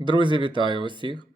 Друзі, вітаю усіх!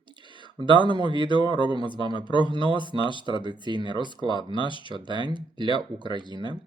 В даному відео робимо з вами прогноз, наш традиційний розклад на щодень для України.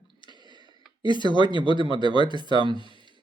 І сьогодні будемо дивитися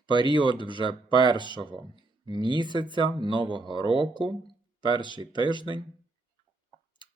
період вже першого місяця нового року, перший тиждень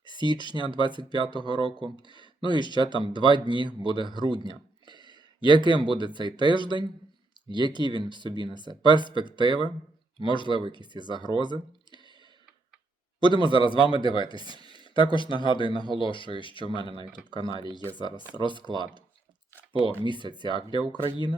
січня 25-го року. Ну і ще там два дні буде грудня. Яким буде цей тиждень? Які він в собі несе перспективи, можливо, якісь і загрози. Будемо зараз з вами дивитись. Також нагадую, наголошую, що в мене на YouTube каналі є зараз розклад по місяцях для України.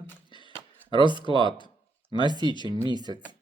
Розклад на січень місяць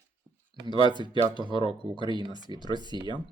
25-го року Україна, світ, Росія.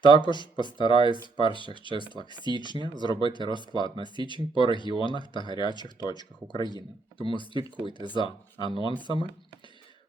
Також постараюсь в перших числах січня зробити розклад на січень по регіонах та гарячих точках України. Тому слідкуйте за анонсами.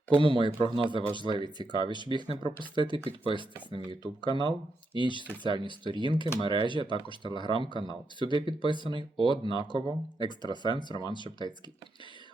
Кому мої прогнози важливі, цікаві, щоб їх не пропустити, підписуйтесь на мій YouTube канал, інші соціальні сторінки, мережі, а також телеграм-канал. Всюди підписаний однаково екстрасенс Роман Шептицький.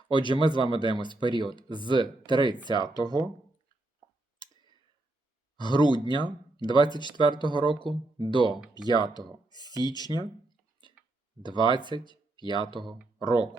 Отже, ми з вами даємось період з 30 грудня 24 року до 5 січня 25 року.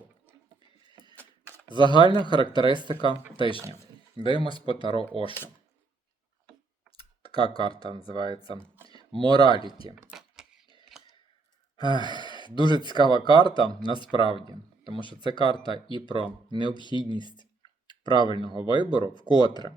Загальна характеристика тижня. Дивимось по Таро Оша. Така карта називається. Ех, Дуже цікава карта насправді, тому що це карта і про необхідність правильного вибору, вкотре.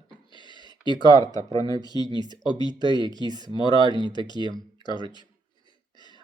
І карта про необхідність обійти якісь моральні такі, кажуть,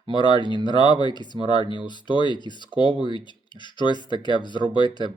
моральні нрави, якісь моральні устої, які сковують щось таке зробити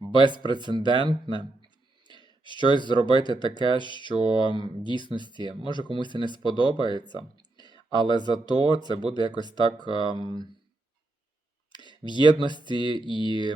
безпрецедентне, щось зробити таке, що в дійсності може комусь і не сподобається, але зато це буде якось так ем, в єдності і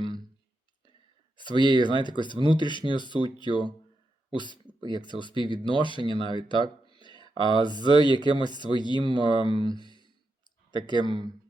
своєю, знаєте, якось внутрішньою суттю, як це у співвідношенні навіть так, а, з якимось своїм ем, таким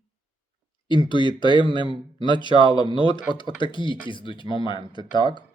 інтуїтивним началом. Ну, от, от, от такі якісь йдуть моменти, так?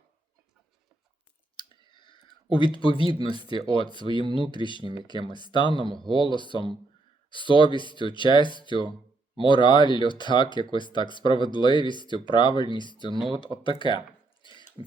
У відповідності от своїм внутрішнім якимось станом, голосом, совістю, честю, мораллю, так, якось так, справедливістю, правильністю. Ну, от, от таке.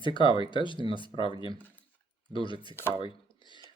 Цікавий тиждень насправді. Дуже цікавий.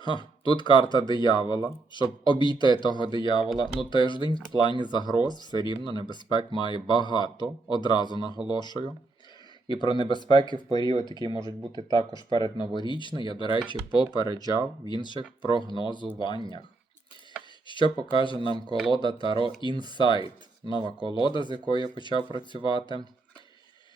Ха, тут карта диявола. Щоб обійти того диявола. Ну, тиждень в плані загроз все рівно небезпек має багато, одразу наголошую. І про небезпеки в період, який можуть бути також перед передноворічний, я, до речі, попереджав в інших прогнозуваннях. Що покаже нам колода Таро Insight? Нова колода, з якою я почав працювати.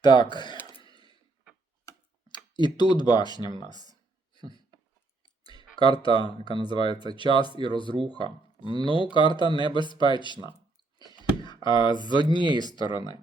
Так. І тут башня в нас. Карта, яка називається Час і розруха. Ну, карта небезпечна. З однієї сторони,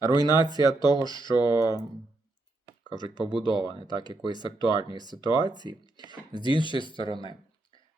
руйнація того, що, кажуть, побудований, так, якоїсь актуальної ситуації. З іншої сторони,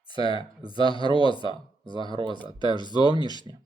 це загроза, загроза теж зовнішня.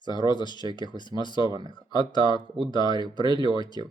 Загроза ще якихось масованих атак, ударів, прильотів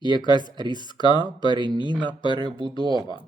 і якась різка переміна, перебудова.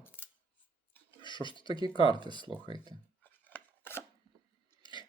Що ж то такі карти, слухайте?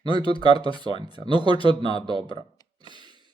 Ну і тут карта Сонця. Ну, хоч одна добра.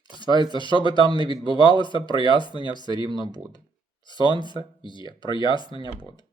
Стосується, що би там не відбувалося, прояснення все рівно буде. Сонце є, прояснення буде.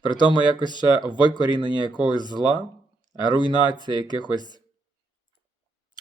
При тому якось ще викорінення якогось зла, руйнація якихось,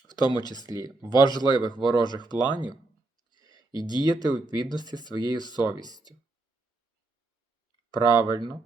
в тому числі, важливих ворожих планів і діяти у відповідності своєю совістю. Правильно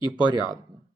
і порядно.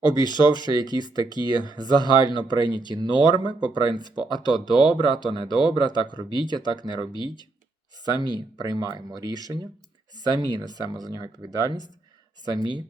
Обійшовши якісь такі загально прийняті норми по принципу, а то добре, а то не добре, так робіть, а так не робіть. Самі приймаємо рішення, самі несемо за нього відповідальність, самі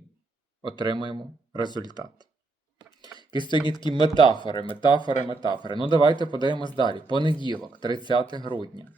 отримуємо результат. Якісь такі метафори, метафори, метафори. Ну, давайте подивимось далі. Понеділок, 30 грудня.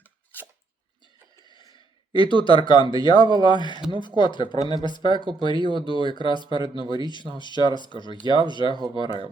І тут аркан диявола. Ну, вкотре про небезпеку періоду якраз перед новорічного, ще раз кажу, я вже говорив.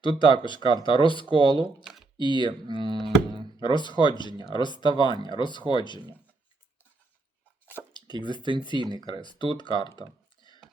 Тут також карта розколу і м, розходження, розставання, розходження. Екзистенційний криз. Тут карта.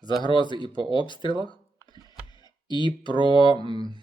Загрози і по обстрілах, і про м,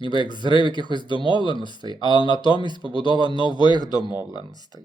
ніби як зрив якихось домовленостей, але натомість побудова нових домовленостей.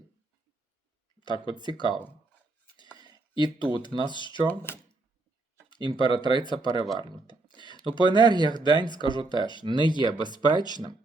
Так от цікаво. І тут в нас що? Імператриця перевернута. Ну, по енергіях день, скажу теж, не є безпечним.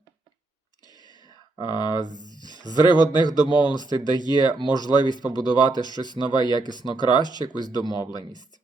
Зрив одних домовленостей дає можливість побудувати щось нове, якісно краще, якусь домовленість.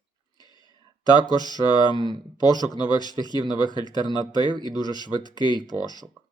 Також ем, пошук нових шляхів, нових альтернатив і дуже швидкий пошук.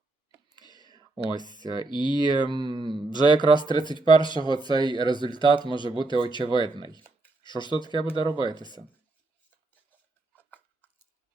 Ось. е, І ем, вже якраз 31-го цей результат може бути очевидний. Що ж тут таке буде робитися?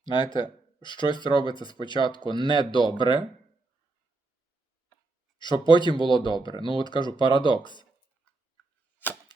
Знаєте, щось робиться спочатку недобре, щоб потім було добре. Ну, от кажу, парадокс.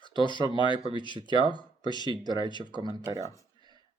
Хто що має по відчуттях, пишіть, до речі, в коментарях.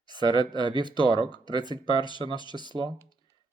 Серед е, вівторок, 31 наше число.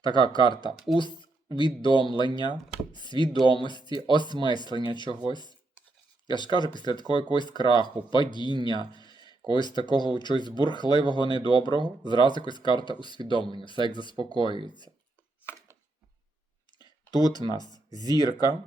Така карта усвідомлення, свідомості, осмислення чогось. Я ж кажу, після такого якогось краху, падіння, якогось такого чогось бурхливого, недоброго, зразу якась карта усвідомлення, все як заспокоюється. Тут в нас зірка,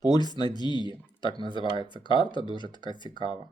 пульс надії. Так називається карта, дуже така цікава.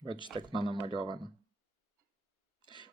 Бачите, як вона намальована.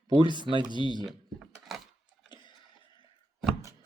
Пульс надії.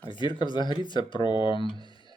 Зірка взагалі це про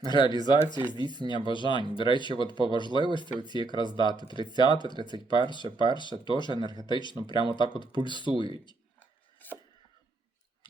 реалізацію здійснення бажань. До речі, от по важливості оці якраз дати 30, 31, 1 теж енергетично прямо так от пульсують.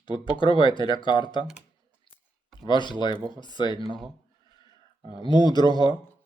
Тут покровителя карта. Важливого, сильного, е, мудрого,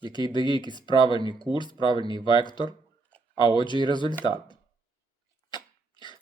який дає якийсь правильний курс, правильний вектор, а отже, і результат.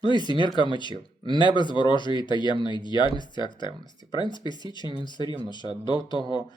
Ну і сімірка мечів. Не без ворожої таємної діяльності активності. В принципі, січень він все рівно ще до того.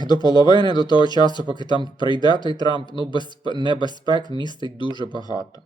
До половини, до того часу, поки там прийде той Трамп, ну, безп... небезпек містить дуже багато.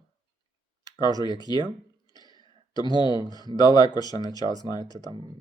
Кажу, як є. Тому далеко ще не час, знаєте, там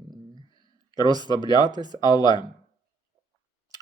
розслаблятись, але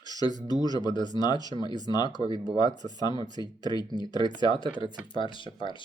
щось дуже буде значиме і знаково відбуватися саме в ці три дні: 30, 31, 1.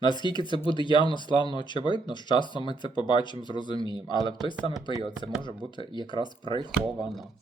Наскільки це буде явно славно очевидно, з часом ми це побачимо, зрозуміємо. Але в той самий період це може бути якраз приховано.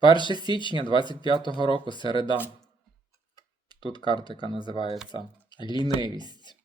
1 січня 25-го року середа. Тут карта, яка називається Лінивість.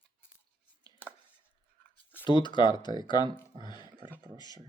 Тут карта, яка. Ой, Перепрошую.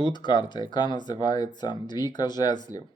Тут карта, яка називається Двійка жезлів.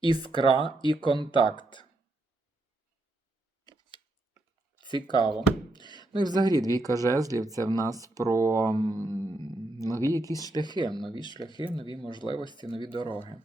Іскра і контакт. Цікаво. Ну і взагалі двійка жезлів це в нас про нові якісь шляхи, нові шляхи, нові можливості, нові дороги.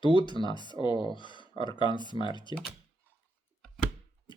Тут в нас о, аркан смерті.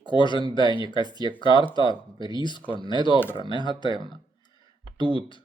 Кожен день якась є карта різко, недобра, негативна. Тут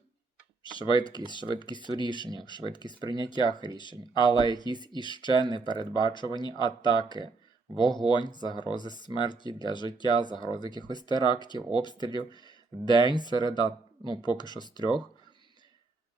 швидкість, швидкість у рішеннях, швидкість в прийняттях рішень, але якісь іще непередбачувані атаки, вогонь, загрози смерті для життя, загрози якихось терактів, обстрілів. День середа, ну, поки що з трьох.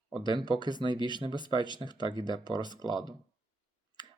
Один поки з найбільш небезпечних, так іде по розкладу.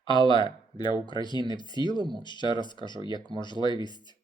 Але для України в цілому, ще раз кажу, як можливість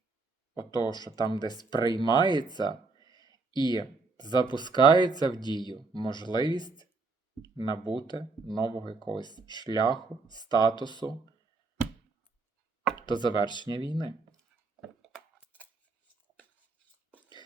отого, що там десь приймається і запускається в дію можливість набути нового якогось шляху, статусу до завершення війни.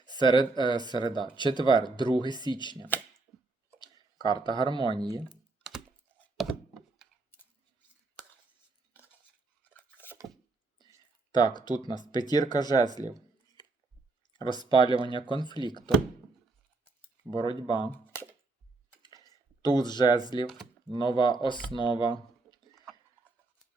Серед, е, середа, четвер, 2 січня. Карта гармонії. Так, тут у нас п'ятірка жезлів. Розпалювання конфлікту. Боротьба. Тут жезлів. Нова основа.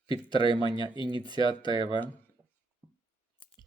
Підтримання ініціативи.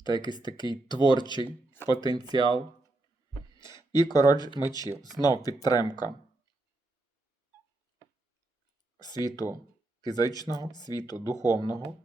Та якийсь такий творчий потенціал. І король мечів. Знов підтримка світу фізичного, світу духовного.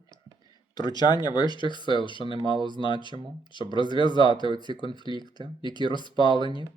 Втручання вищих сил, що немало значимо, щоб розв'язати оці конфлікти, які розпалені.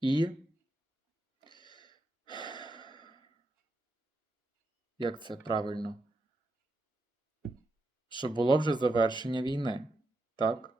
І Як це правильно? Щоб було вже завершення війни. Так?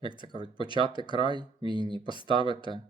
Як це кажуть? Почати край війні, поставити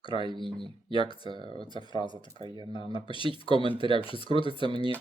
край війні. Як це оця фраза така є? Напишіть в коментарях, щось крутиться мені.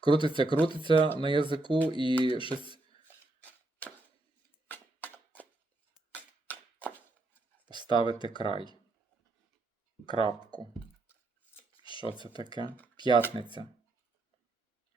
Крутиться, крутиться на язику і щось. Поставити край. Крапку. Що це таке? П'ятниця.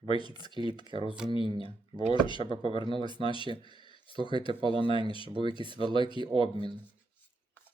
Вихід з клітки, розуміння. Боже, щоб повернулись наші, слухайте, полонені, щоб був якийсь великий обмін.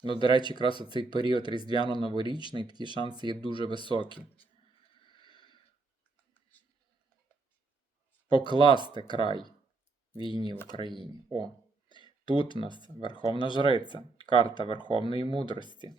Ну, до речі, якраз у цей період різдвяно-новорічний такі шанси є дуже високі. Покласти край війні в Україні. О, тут у нас Верховна Жриця, карта Верховної мудрості.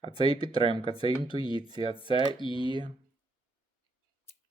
А це і підтримка, це і інтуїція, це і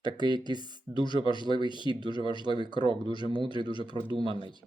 такий якийсь дуже важливий хід, дуже важливий крок, дуже мудрий, дуже продуманий.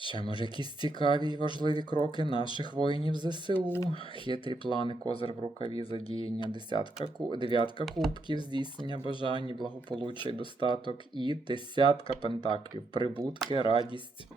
Ще, може, якісь цікаві і важливі кроки наших воїнів ЗСУ. Хитрі плани, козир в рукаві, задіяння, десятка, дев'ятка кубків, здійснення бажань, благополуччя і достаток, і десятка пентаклів, прибутки, радість,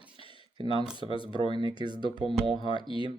фінансове збройне, якась допомога і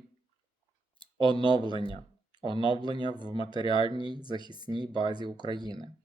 оновлення. Оновлення в матеріальній захисній базі України.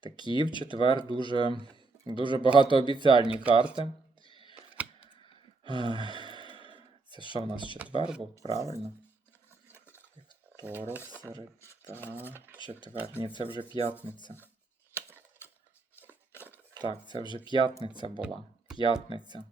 Такі в четвер дуже, дуже багатообіцяльні карти. Це що в нас четвер був, правильно? Вівторок, середа, четвер. Ні, це вже п'ятниця. Так, це вже п'ятниця була. П'ятниця.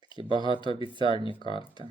Такі багатообіцяльні карти.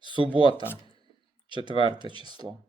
Субота, четверте число.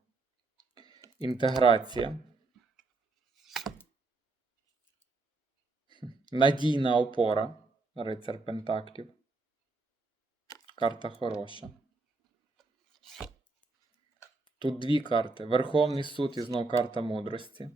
Інтеграція. Надійна опора. Рицар Пентаклів. Карта хороша. Тут дві карти. Верховний суд і знов карта мудрості.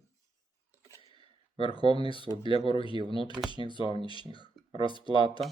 Верховний суд для ворогів, внутрішніх, зовнішніх. Розплата,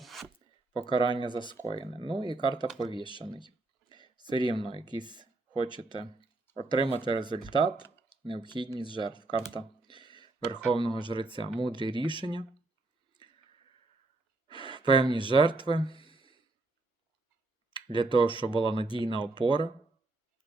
покарання за скоєне. Ну і карта повішений. Все рівно, якийсь хочете отримати результат, необхідність жертв. Карта Верховного Жреця. Мудрі рішення певні жертви для того, щоб була надійна опора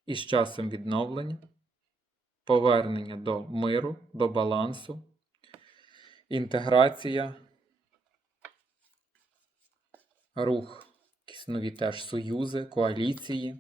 і з часом відновлення, повернення до миру, до балансу, інтеграція, рух, якісь нові теж союзи, коаліції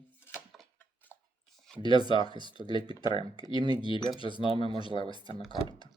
для захисту, для підтримки. І неділя вже з новими можливостями карта.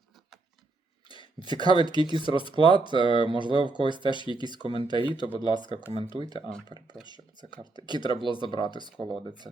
Цікавий якийсь розклад. е, Можливо, в когось теж є якісь коментарі, то, будь ласка, коментуйте. А, перепрошую, це карти, які треба було забрати з колоди. Це.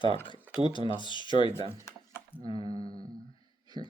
Так, тут в нас що йде?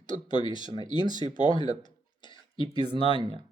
Тут повішене. Інший погляд і пізнання.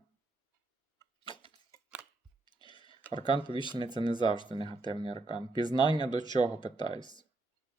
Аркан повішений це не завжди негативний аркан. Пізнання до чого питаюсь?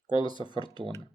Колесо фортуни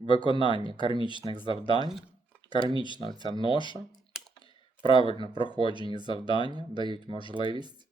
виконання кармічних завдань, кармічна оця ноша, правильно проходжені завдання дають можливість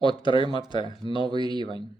отримати новий рівень.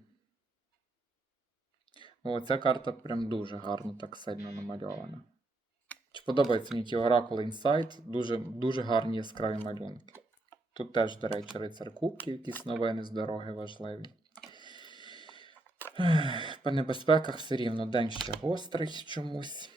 О, ця карта прям дуже гарно так сильно намальована. Чи подобається мені ті Oracle Insight? Дуже, дуже гарні яскраві малюнки. Тут теж, до речі, рицар кубків, якісь новини з дороги важливі. По небезпеках все рівно день ще гострий чомусь.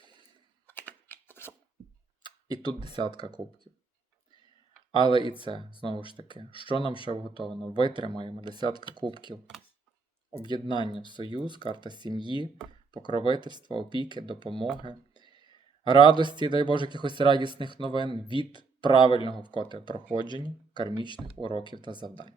І тут десятка кубків. Але і це, знову ж таки, що нам ще вготовано? Витримаємо десятка кубків. Об'єднання в союз, карта сім'ї, покровительства, опіки, допомоги, радості, дай Боже, якихось радісних новин від правильного вкоти проходження кармічних уроків та завдань.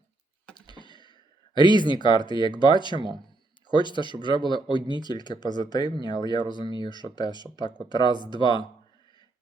Різні карти, як бачимо. Хочеться, щоб вже були одні тільки позитивні, але я розумію, що те, що так от раз, два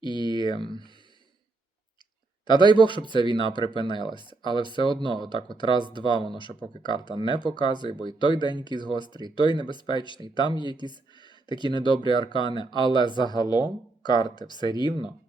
і. Та дай Бог, щоб ця війна припинилась, але все одно, отак от раз-два, воно ще поки карта не показує, бо і той день якийсь гострий, і той небезпечний, і там є якісь такі недобрі аркани, але загалом карти все рівно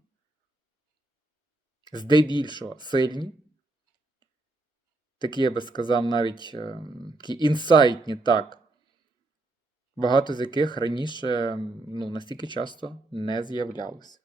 здебільшого сильні. Такі, я би сказав, навіть е, такі інсайтні, так. Багато з яких раніше ну, настільки часто не з'являлися.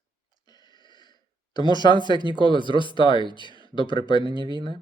Тому шанси, як ніколи, зростають до припинення війни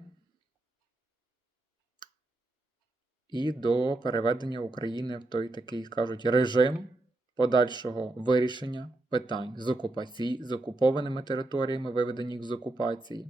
і до переведення України в той такий, скажуть, режим подальшого вирішення питань з окупації, з окупованими територіями, виведені їх з окупації,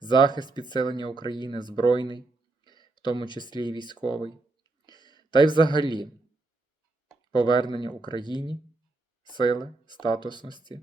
захист підсилення України, збройний, в тому числі і військовий, та й взагалі повернення Україні сили, статусності.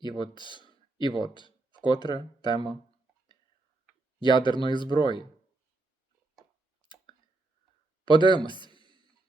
І от, і от, вкотре тема ядерної зброї. Подивимось,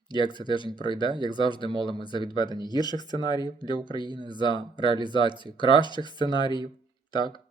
як цей тиждень пройде. Як завжди, молимось за відведення гірших сценаріїв для України, за реалізацію кращих сценаріїв так,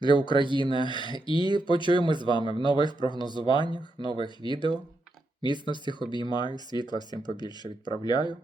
для України. І почуємось з вами в нових прогнозуваннях, нових відео. Міцно всіх обіймаю, світла всім побільше відправляю.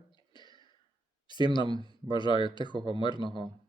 Всім нам бажаю тихого, мирного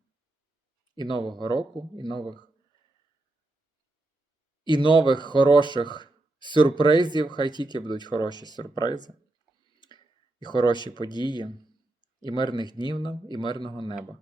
і нового року, і нових, і нових хороших сюрпризів. Хай тільки будуть хороші сюрпризи, і хороші події, і мирних днів нам, і мирного неба.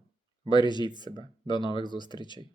Бережіть себе. До нових зустрічей!